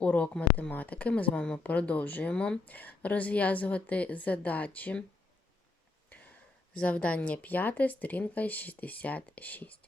урок математики. Ми з вами продовжуємо розв'язувати задачі. Завдання 5, сторінка 66.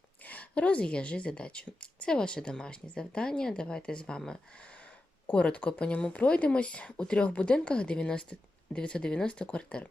Розв'яжи задачу. Це ваше домашнє завдання. Давайте з вами коротко по ньому пройдемось. У трьох будинках 90, 990 квартир.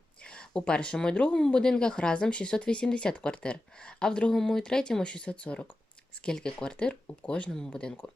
У першому і другому будинках разом 680 квартир, а в другому і третьому 640. Скільки квартир у кожному будинку?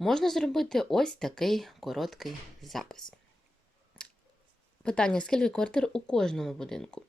Можна зробити ось такий короткий запис. Питання: скільки квартир у кожному будинку?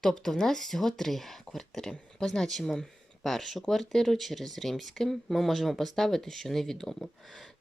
Тобто в нас всього три квартири. Позначимо першу квартиру через римським. Ми можемо поставити, що невідомо.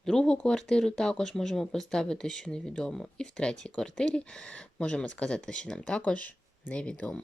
Другу квартиру також можемо поставити, що невідомо. І в третій квартирі можемо сказати, що нам також невідомо.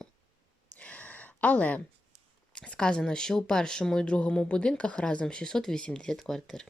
Але сказано, що у першому і другому будинках разом 680 квартир.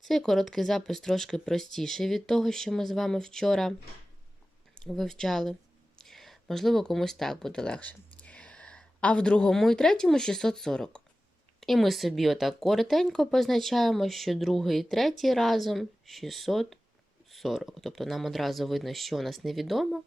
Цей короткий запис трошки простіший від того, що ми з вами вчора вивчали. Можливо, комусь так буде легше. А в другому і третьому 640. І ми собі отак коротенько позначаємо, що другий і третій разом 640. Тобто нам одразу видно, що у нас невідомо.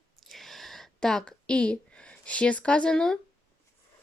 Так, і ще сказано,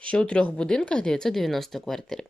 що у трьох будинках 990 квартир.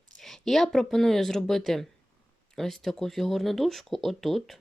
І я пропоную зробити ось таку фігурну дужку отут,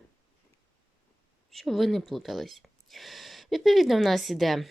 щоб ви не плутались. Відповідно, в нас іде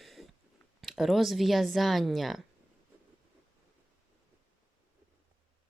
розв'язання.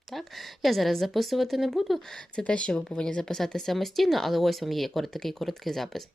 Так? Я зараз записувати не буду. Це те, що ви повинні записати самостійно, але ось вам є такий короткий запис.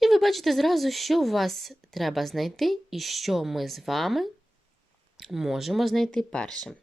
І ви бачите зразу, що у вас треба знайти, і що ми з вами можемо знайти першим.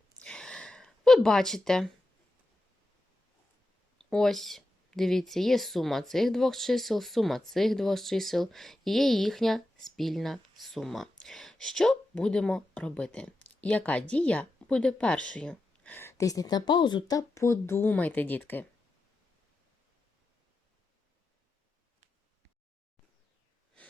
Ви бачите, ось, дивіться, є сума цих двох чисел, сума цих двох чисел, є їхня спільна сума. Що будемо робити? Яка дія буде першою? Тисніть на паузу та подумайте, дітки.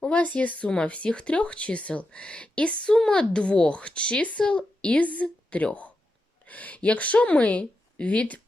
У вас є сума всіх трьох чисел і сума двох чисел із трьох. Якщо ми від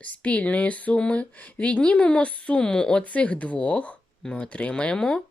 спільної суми віднімемо суму оцих двох, ми отримаємо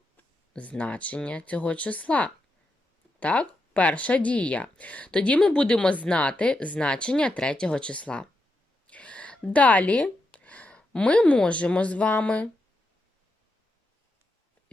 значення цього числа. Так? Перша дія. Тоді ми будемо знати значення третього числа. Далі ми можемо з вами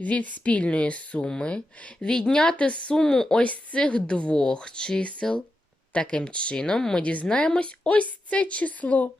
від спільної суми відняти суму ось цих двох чисел. Таким чином, ми дізнаємось ось це число.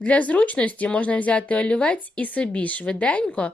Для зручності можна взяти олівець і собі швиденько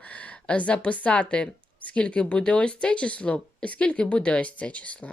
записати скільки буде ось це число, і скільки буде ось це число.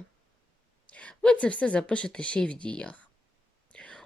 Ви це все запишете ще й в діях.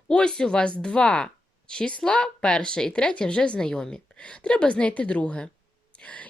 Ось у вас два числа, перше і третє, вже знайомі. Треба знайти друге.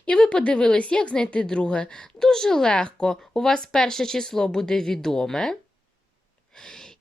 І ви подивились, як знайти друге. Дуже легко. У вас перше число буде відоме.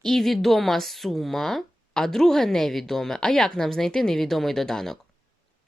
І відома сума, а друге невідоме. А як нам знайти невідомий доданок?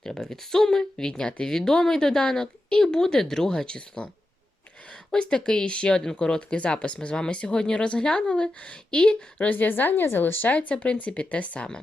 Треба від суми відняти відомий доданок, і буде друге число. Ось такий ще один короткий запис ми з вами сьогодні розглянули, і розв'язання залишається, в принципі, те саме.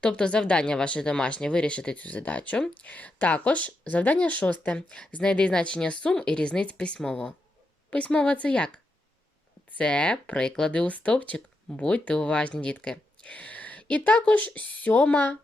Тобто, завдання ваше домашнє вирішити цю задачу. Також завдання шосте. Знайди значення сум і різниць письмово. Письмово це як? Це приклади у стовпчик. Будьте уважні, дітки. І також сьома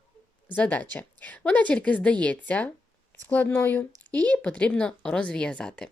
задача. Вона тільки здається складною, її потрібно розв'язати.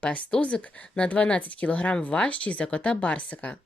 Пес-тузик на 12 кг важчий за кота Барсика,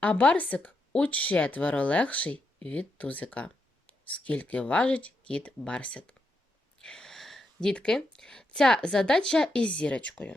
а Барсик учетверо легший від тузика. Скільки важить кіт Барсик? Дітки, ця задача із зірочкою.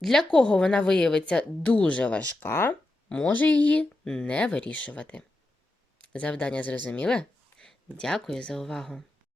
Для кого вона виявиться дуже важка, може її не вирішувати. Завдання зрозуміле? Дякую за увагу!